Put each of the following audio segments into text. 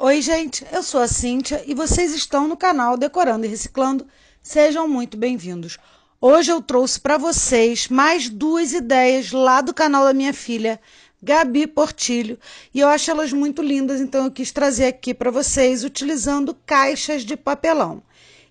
Oi, gente, eu sou a Cíntia e vocês estão no canal Decorando e Reciclando. Sejam muito bem-vindos. Hoje eu trouxe para vocês mais duas ideias lá do canal da minha filha, Gabi Portilho, e eu acho elas muito lindas, então eu quis trazer aqui para vocês utilizando caixas de papelão.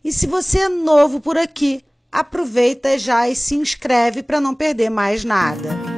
E se você é novo por aqui, aproveita já e se inscreve para não perder mais nada.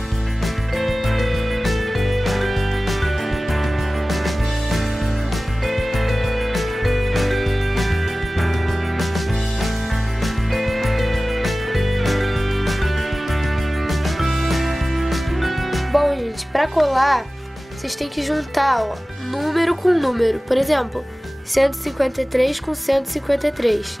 Para colar, vocês têm que juntar ó, número com número. Por exemplo, 153 com 153.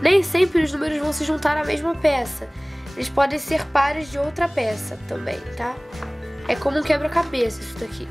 Nem sempre os números vão se juntar na mesma peça. Eles podem ser pares de outra peça também, tá? É como um quebra-cabeça isso daqui.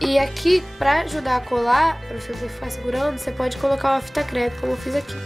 E aqui, para ajudar a colar, para você ficar segurando, você pode colocar uma fita crepe, como eu fiz aqui.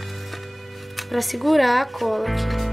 Para segurar a cola aqui.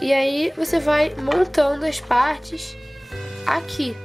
E aí você vai montando as partes aqui.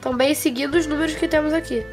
Também seguindo os números que temos aqui.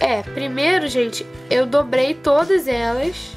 É, primeiro, gente, eu dobrei todas elas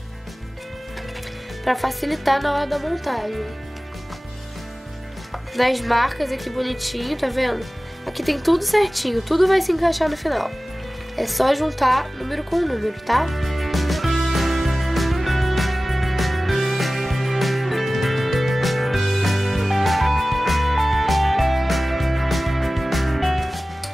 para facilitar na hora da montagem. Nas marcas aqui bonitinho, tá vendo? Aqui tem tudo certinho, tudo vai se encaixar no final. É só juntar número com número, tá?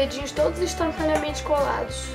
Dedinhos todos instantaneamente colados.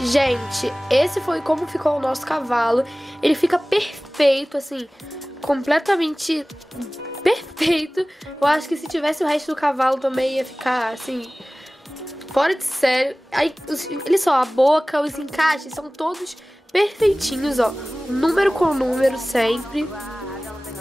Gente, esse foi como ficou o nosso cavalo. Ele fica perfeito, assim, completamente perfeito. Eu acho que se tivesse o resto do cavalo também ia ficar, assim, fora de sério. Aí, ele só, a boca, os encaixes são todos perfeitinhos, ó. Número com número sempre.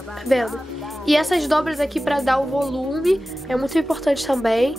Tá vendo? E essas dobras aqui pra dar o volume é muito importante também.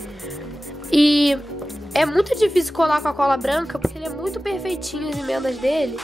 E é muito difícil colar com a cola branca porque ele é muito perfeitinho as emendas dele.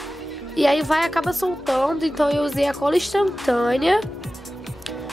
E aí vai acaba soltando, então eu usei a cola instantânea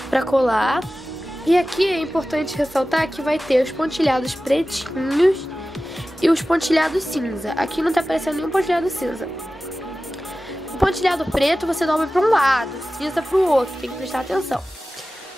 pra colar. E aqui é importante ressaltar que vai ter os pontilhados pretinhos e os pontilhados cinza. Aqui não tá aparecendo nenhum pontilhado cinza pontilhado preto você dobra para um lado, cinza para o outro, tem que prestar atenção.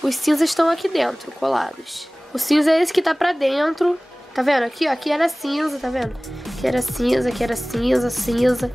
Os cinzas estão aqui dentro, colados. O cinza é esse que tá pra dentro, tá vendo? Aqui, ó, aqui era cinza, tá vendo? Aqui era cinza, aqui era cinza, cinza.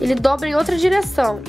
Ele dobra em outra direção.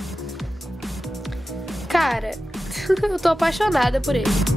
Cara, eu tô apaixonada por ele.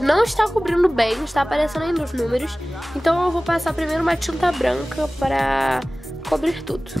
Não está cobrindo bem, está aparecendo aí nos números. Então eu vou passar primeiro uma tinta branca para cobrir tudo.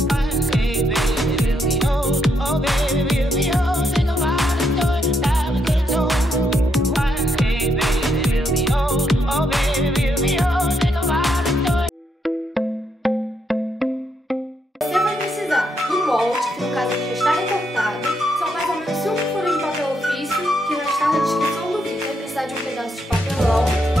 pedaços de papelão.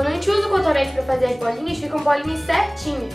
Quando a gente usa o cotonete para fazer as bolinhas, ficam bolinhas certinhas.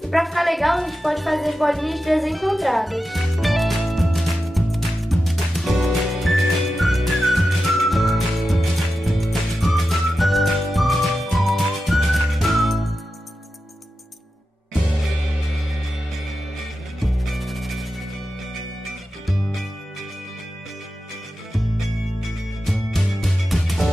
E para ficar legal, a gente pode fazer as bolinhas desencontradas.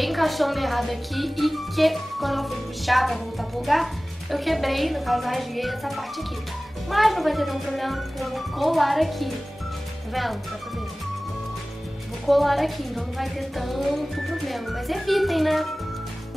Acabei encaixando errado aqui e que quando eu fui puxar pra voltar pro lugar, eu quebrei, no caso rasguei essa parte aqui. Mas não vai ter nenhum problema porque eu vou colar aqui. Tá vendo? Pra ver. Vou colar aqui, então não vai ter tanto problema. Mas evitem, né?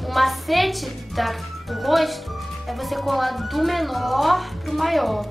O macete da, do rosto é você colar do menor pro maior.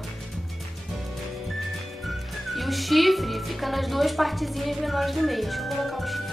E o chifre fica nas duas partezinhas menores do meio. Deixa eu colocar o chifre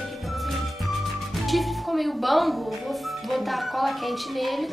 chifre ficou meio bambo, vou botar cola quente nele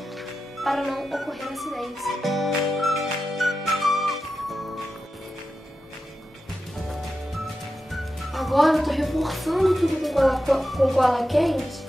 para não ocorrer acidentes. Agora eu tô reforçando tudo com cola, com cola quente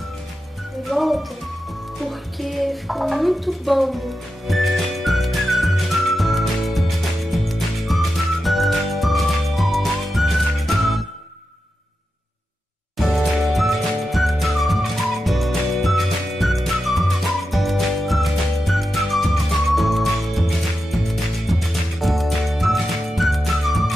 em volta, porque ficou muito bambo.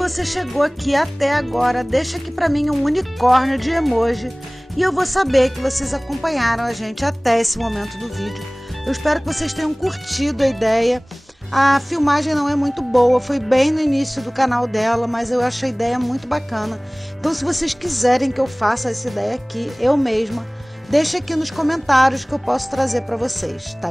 Você chegou aqui até agora, deixa aqui para mim um unicórnio de emoji e eu vou saber que vocês acompanharam a gente até esse momento do vídeo. Eu espero que vocês tenham curtido a ideia. A filmagem não é muito boa, foi bem no início do canal dela, mas eu acho a ideia muito bacana. Então, se vocês quiserem que eu faça essa ideia aqui, eu mesma, deixa aqui nos comentários que eu posso trazer para vocês, tá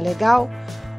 legal?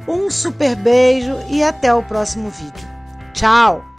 Um super beijo e até o próximo vídeo. Tchau!